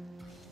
Mm-hmm.